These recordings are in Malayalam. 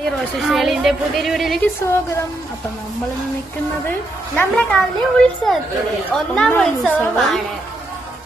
ഈ റോഷേലിന്റെ പുതിയ വീഡിയോയിലേക്ക് സ്വാഗതം. അപ്പൊ നമ്മൾ നിൽക്കുന്നത് നമ്മുടെ കാവിലെ ഉത്സവത്തിൽ ഒന്നാം ഉത്സവമാണ്.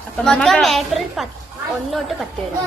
അപ്പൊ മൊത്തം നമുക്ക് ഏപ്രിൽ ഒന്നോട്ട് പത്ത് വരെ.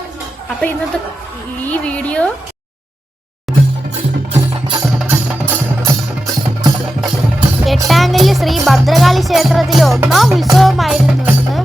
അപ്പൊ ഇന്നത്തെ ഈ വീഡിയോ എട്ടാങ്കൽ ശ്രീ ഭദ്രകാളി ക്ഷേത്രത്തിലെ ഒന്നാം ഉത്സവമായിരുന്നു എന്ന്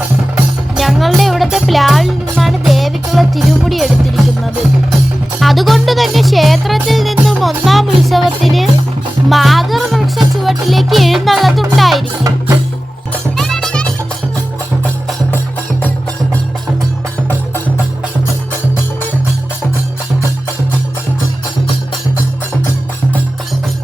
ഞങ്ങളുടെ ഇവിടുത്തെ പ്ലാനിൽ നിന്നാണ് ദേവിക്കുള്ള തിരുമുടി എടുത്തിരിക്കുന്നത്. അതുകൊണ്ട് തന്നെ ക്ഷേത്രത്തിൽ Amado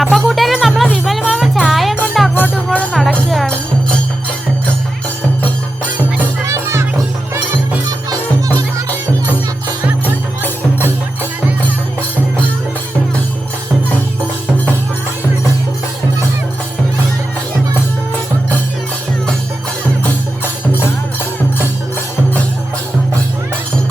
അപ്പൊ കൂട്ടുകാരെ നമ്മളെ വിമൽ മാമ ചായ കൊണ്ട് അങ്ങോട്ടും ഇങ്ങോട്ടും നടക്കുകയാണ്.